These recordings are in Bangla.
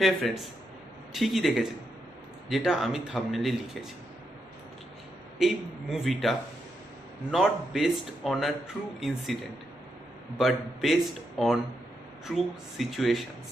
হে ফ্রেন্ডস ঠিকই দেখেছেন, যেটা আমি থামনেলে লিখেছি। এই মুভিটা not based on a true incident but based on true situations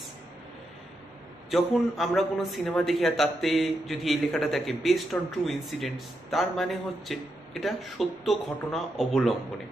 যখন আমরা কোনো সিনেমা দেখি আর তাতে যদি এই লেখাটা থাকে বেসড অন ট্রু ইনসিডেন্টস তার মানে হচ্ছে এটা সত্য ঘটনা অবলম্বনে।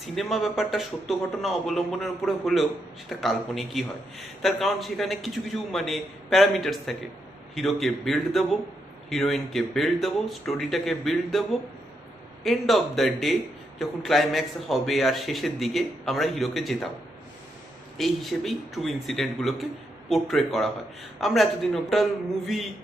সিনেমা ব্যাপারটা সত্য ঘটনা অবলম্বনের উপরে হলেও সেটা কাল্পনিকই হয়। তার কারণ সেখানে কিছু কিছু মানে প্যারামিটার্স থাকে। হিরোকে বিল্ড দেবো হিরোইনকে বিল্ড দেবো স্টোরিটাকে বিল্ড দেবো। এন্ড অফ দ্য ডে যখন ক্লাইম্যাক্স হবে আর শেষের দিকে আমরা হিরোকে জেতাবো। এই হিসেবেই ট্রু ইনসিডেন্টগুলোকে পোর্ট্রে করা হয়। আমরা এতদিন টোটাল মুভি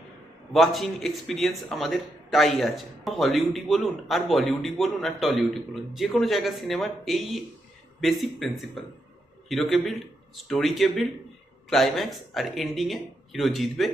ওয়াচিং এক্সপিরিয়েন্স আমাদের তাই আছে। হলিউডই বলুন আর বলিউডই বলুন আর টলিউডই বলুন, যে কোনো জায়গার সিনেমার এই বেসিক প্রিন্সিপাল। হিরোকে বিল্ড স্টোরিকে বিল্ড ক্লাইম্যাক্স আর এন্ডিংয়ে হিরো জিতবে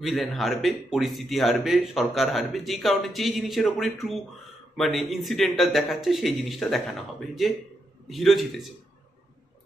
ভিলেন হারবে, পরিস্থিতি হারবে, সরকার হারবে, যেই কারণে যেই জিনিসের ওপরে ট্রু মানে ইনসিডেন্টটা দেখাচ্ছে, সেই জিনিসটা দেখানো হবে যে হিরো জিতেছে।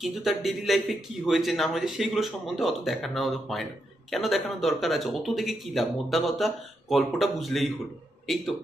কিন্তু তার ডেলি লাইফে কি হয়েছে, না হয়েছে সেইগুলো সম্বন্ধে অত দেখানো হয় না। কেন দেখানোর দরকার আছে? অত দেখে কী লাভ? মোদ্দা কথা, গল্পটা বুঝলেই হলো। এই তো।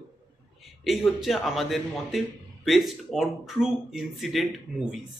এই হচ্ছে আমাদের মতে best on true incident movies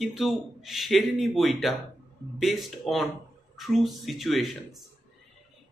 কিন্তু শেরনি বইটা বেস্ট অন ট্রু সিচুয়েশনস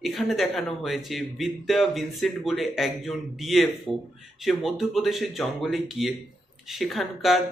এখানে দেখানো হয়েছে বিদ্যা ভিনসেন্ট বলে একজন ডিএফও সে মধ্যপ্রদেশের জঙ্গলে গিয়ে সেখানকার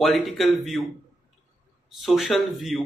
পলিটিক্যাল ভিউ সোশ্যাল ভিউ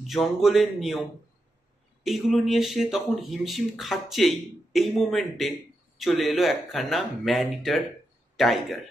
জঙ্গলের নিয়ম এইগুলো নিয়ে সে তখন হিমশিম খাচ্ছেই এই মোমেন্টে চলে এলো একখানা ম্যান ইটার টাইগার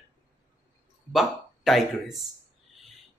বা টাইগ্রেস।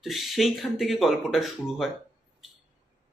তো সেইখান থেকে গল্পটা শুরু হয়।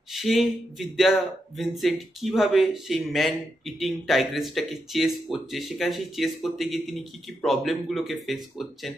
সে বিদ্যা ভিনসেন্ট কীভাবে সেই ম্যান ইটিং টাইগ্রেসটাকে চেস করছে, সেখানে সেই চেস করতে গিয়ে তিনি কি কি প্রবলেমগুলোকে ফেস করছেন,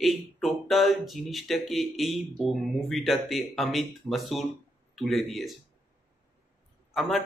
এই টোটাল জিনিসটাকে এই মুভিটাতে অমিত মাসুর তুলে দিয়েছে। আমার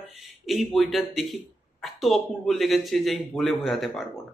এই বইটা দেখে এত অপূর্ব লেগেছে যে আমি বলে বোঝাতে পারব না।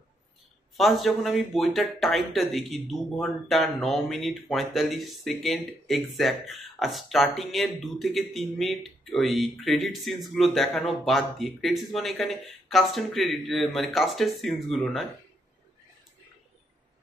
ফার্স্ট যখন আমি বইটার টাইমটা দেখি, দু ঘণ্টা, ন মিনিট, পঁয়তাল্লিশ সেকেন্ড এক্স্যাক্ট আর স্টার্টিং এর দু থেকে তিন মিনিট ওই ক্রেডিট সিনসগুলো দেখানো বাদ দিয়ে ক্রেডিট সিনস মানে এখানে কাস্ট অ্যান্ড ক্রেডিট মানে কাস্টের সিনসগুলো নয়।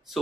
সো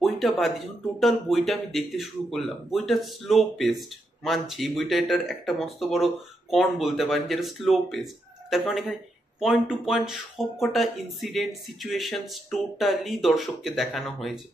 ওইটা বাদ দিয়ে যখন টোটাল বইটা আমি দেখতে শুরু করলাম, বইটা স্লো পেস্ট মানছি বইটা এটার একটা মস্ত বড় কর্ন বলতে পারেন, যেটা স্লো পেস্ট তার কারণ এখানে পয়েন্ট টু পয়েন্ট সব কটা ইনসিডেন্ট সিচুয়েশন টোটালি দর্শককে দেখানো হয়েছে।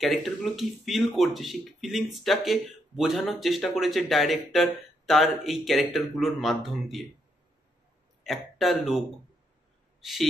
ক্যারেক্টারগুলো কি ফিল করছে, সেই ফিলিংসটাকে বোঝানোর চেষ্টা করেছে ডাইরেক্টর তার এই ক্যারেক্টারগুলোর মাধ্যম দিয়ে। একটা লোক সে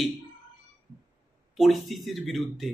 পরিস্থিতির বিরুদ্ধে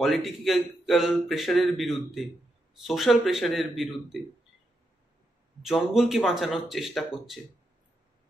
পলিটিক্যাল প্রেশারের বিরুদ্ধে সোশ্যাল প্রেশারের বিরুদ্ধে জঙ্গলকে বাঁচানোর চেষ্টা করছে।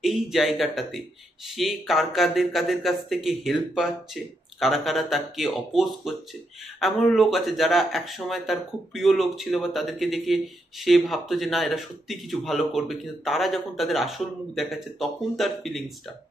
এই জায়গাটাতে সে কার কাদের কাদের কাছ থেকে হেল্প পাচ্ছে, কারা কারা তাকে অপোজ করছে। এমন লোক আছে যারা একসময় তার খুব প্রিয় লোক ছিল বা তাদেরকে দেখে সে ভাবতো যে, না, এরা সত্যি কিছু ভালো করবে। কিন্তু তারা যখন তাদের আসল মুখ দেখাচ্ছে, তখন তার ফিলিংসটা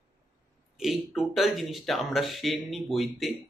এই টোটাল জিনিসটা আমরা শেরনি বইতে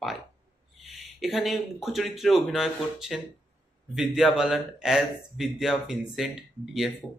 পাই। এখানে মুখ্য চরিত্রে অভিনয় করছেন Vidya Balan as Vidya Vincent DFO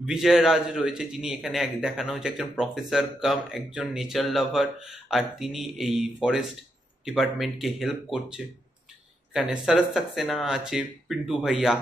Vijay Raaz রয়েছে, যিনি এখানে এক দেখানো হয়েছে একজন প্রফেসর কাম একজন নেচার লাভার আর তিনি এই ফরেস্ট ডিপার্টমেন্টকে হেল্প করছে। এখানে সরস সাক্সেনা আছে, পিন্টু ভাইয়া,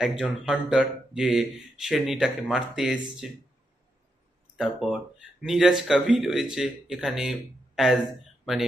একজন হান্টার যে শেরনিটাকে মারতে এসছে। তারপর নীরজ কবি রয়েছে, এখানে অ্যাজ মানে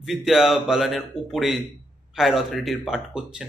বিদ্যা বালানের উপরে হায়ার অথরিটির পাঠ করছেন।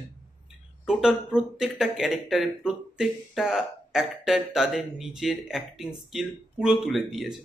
টোটাল প্রত্যেকটা ক্যারেক্টারের প্রত্যেকটা অ্যাক্টার তাদের নিজের অ্যাক্টিং স্কিল পুরো তুলে দিয়েছে।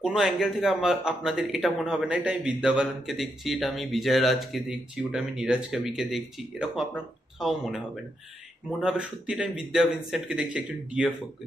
কোনো অ্যাঙ্গেল থেকে আমার, আপনাদের এটা মনে হবে না, এটা আমি বিদ্যা বালনকে দেখছি, এটা আমি বিজয় রাজকে দেখছি, ওটা আমি নীরজ কবিকে দেখছি, এরকম আপনার কোথাও মনে হবে না। মনে হবে সত্যি এটা আমি বিদ্যা ভিনসেন্টকে দেখছি, একজন ডিএফওকে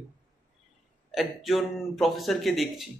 একজন প্রফেসরকে দেখছি,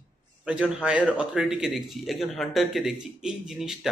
একজন হায়ার অথরিটিকে দেখছি, একজন হান্টারকে দেখছি, এই জিনিসটা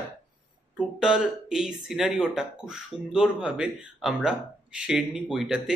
টোটাল এই সিনারিওটা খুব সুন্দরভাবে আমরা শেরনি বইটাতে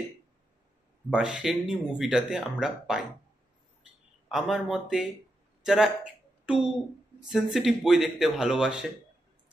বা শেরনি মুভিটাতে আমরা পাই। আমার মতে যারা একটু সেন্সিটিভ বই দেখতে ভালোবাসে,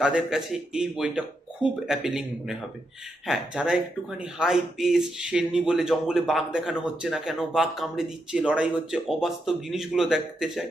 তাদের কাছে এই বইটা খুব অ্যাপেলিং মনে হবে। হ্যাঁ যারা একটুখানি হাই পেস্ট শেরনি বলে জঙ্গলে বাঘ দেখানো হচ্ছে না কেন, বাঘ কামড়ে দিচ্ছে, লড়াই হচ্ছে, অবাস্তব জিনিসগুলো দেখতে চায়,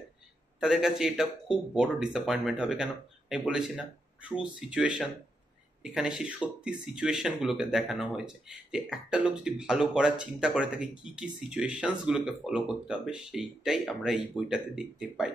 তাদের কাছে এটা খুব বড় ডিসঅ্যাপয়েন্টমেন্ট হবে। কেন? আমি বলেছি না ট্রু সিচুয়েশন এখানে সেই সত্যি সিচুয়েশনগুলোকে দেখানো হয়েছে। যে একটা লোক যদি ভালো করার চিন্তা করে, তাকে কী কী সিচুয়েশনসগুলোকে ফলো করতে হবে, সেইটাই আমরা এই বইটাতে দেখতে পাই।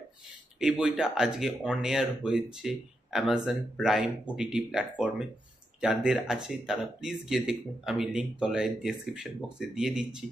এই বইটা আজকে অন এয়ার হয়েছে অ্যামাজন প্রাইম ওটিটি প্ল্যাটফর্মে যাদের আছে, তারা প্লিজ গিয়ে দেখুন। আমি লিঙ্ক তলায় ডেসক্রিপশন বক্সে দিয়ে দিচ্ছি।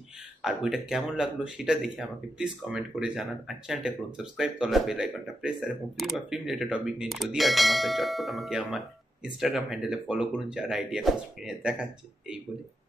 আর বইটা কেমন লাগল সেটা দেখে আমাকে প্লিজ কমেন্ট করে জানান। আর চ্যানেলটা করুন সাবস্ক্রাইব তলার বেল আইকনটা প্রেস আর এবং ফিল্ম বা ফিল্ম রিলেটেড টপিক নিয়ে যদি আর আমার চটপট আমাকে আমার ইনস্টাগ্রাম হ্যান্ডেলে ফলো করুন, যারা আইডিয়া স্ক্রিনে দেখাচ্ছে। এই বলে।